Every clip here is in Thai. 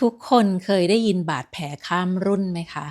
ทุกคนเคยได้ยินบาดแผลข้ามรุ่นไหมคะ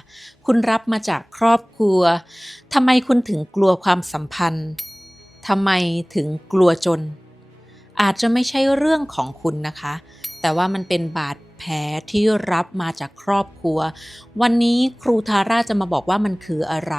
คุณรับมาจากครอบครัว ทำไมคุณถึงกลัวความสัมพันธ์ ทำไมถึงกลัวจน อาจจะไม่ใช่เรื่องของคุณนะคะ แต่ว่ามันเป็นบาดแผลที่รับมาจากครอบครัว วันนี้ครูทาร่าจะมาบอกว่ามันคืออะไร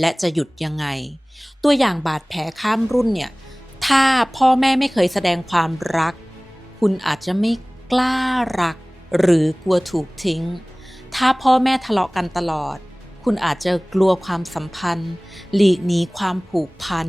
และจะหยุดยังไง ตัวอย่างบาดแผลข้ามรุ่นเนี่ย ถ้าพ่อแม่ไม่เคยแสดงความรัก คุณอาจจะไม่กล้ารัก หรือกลัวถูกทิ้ง ถ้าพ่อแม่ทะเลาะกันตลอด คุณอาจจะกลัวความสัมพันธ์ หลีกหนีความผูกพัน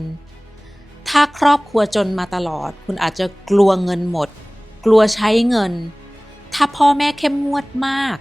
ถ้าครอบครัวจนมาตลอด คุณอาจจะกลัวเงินหมด กลัวใช้เงิน ถ้าพ่อแม่เข้มงวดมาก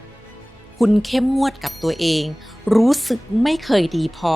คุณเข้มงวดกับตัวเอง รู้สึกไม่เคยดีพอ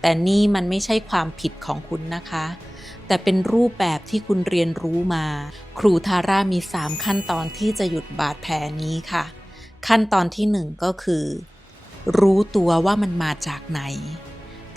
แต่นี่มันไม่ใช่ความผิดของคุณนะคะ แต่เป็นรูปแบบที่คุณเรียนรู้มา ครูทาร่ามี 3 ขั้นตอนที่จะหยุดบาดแผลนี้ค่ะ ขั้นตอนที่ 1 ก็คือ รู้ตัวว่ามันมาจากไหน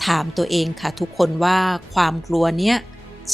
ถามตัวเองค่ะทุกคนว่าความกลัวเนี้ย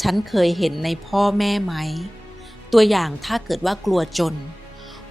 ฉันเคยเห็นในพ่อแม่ไหม ตัวอย่างถ้าเกิดว่ากลัวจน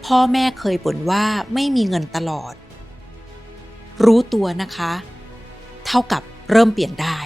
พ่อแม่เคยบ่นว่าไม่มีเงินตลอด รู้ตัวนะคะ เท่ากับ เริ่มเปลี่ยนได้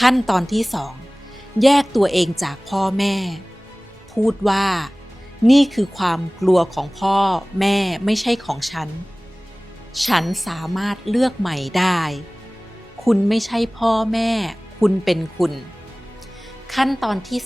ขั้นตอนที่สองแยกตัวเองจากพ่อแม่ พูดว่า นี่คือความกลัวของพ่อแม่ไม่ใช่ของฉัน ฉันสามารถเลือกใหม่ได้ คุณไม่ใช่พ่อแม่ คุณเป็นคุณ ขั้นตอนที่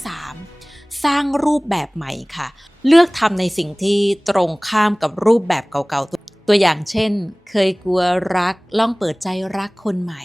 3สร้างรูปแบบใหม่ค่ะ เลือกทำในสิ่งที่ตรงข้ามกับรูปแบบเก่าๆ ตัวอย่างเช่น เคยกลัวรัก ลองเปิดใจรักคนใหม่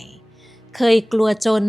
เคยกลัวจน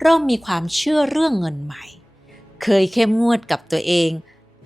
เริ่มมีความเชื่อเรื่องเงินใหม่ เคยเข้มงวดกับตัวเอง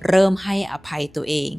เริ่มให้อภัยตัวเอง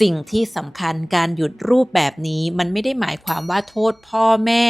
สิ่งที่สำคัญการหยุดรูปแบบนี้มันไม่ได้หมายความว่าโทษพ่อแม่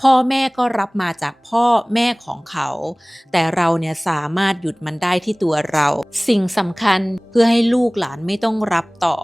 พ่อแม่ก็รับมาจากพ่อแม่ของเขา แต่เราเนี่ยสามารถหยุดมันได้ที่ตัวเรา สิ่งสำคัญเพื่อให้ลูกหลานไม่ต้องรับต่อ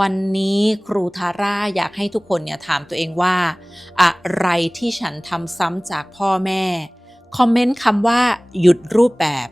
วันนี้ครูทาร่าอยากให้ทุกคนเนี่ยถามตัวเองว่า อะไรที่ฉันทำซ้ำจากพ่อแม่ คอมเมนต์คำว่าหยุดรูปแบบ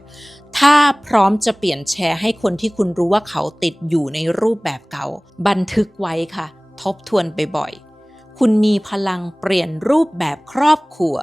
ถ้าพร้อมจะเปลี่ยนแชร์ให้คนที่คุณรู้ว่าเขาติดอยู่ในรูปแบบเก่า บันทึกไว้ค่ะ ทบทวนบ่อยๆ คุณมีพลังเปลี่ยนรูปแบบครอบครัว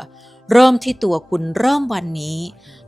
เริ่มที่ตัวคุณเริ่มวันนี้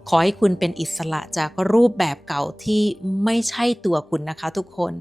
ขอให้คุณเป็นอิสระจากรูปแบบเก่าที่ไม่ใช่ตัวคุณนะคะทุกคน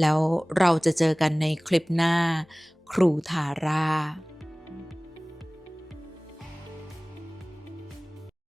แล้วเราจะเจอกันในคลิปหน้า ครูทารา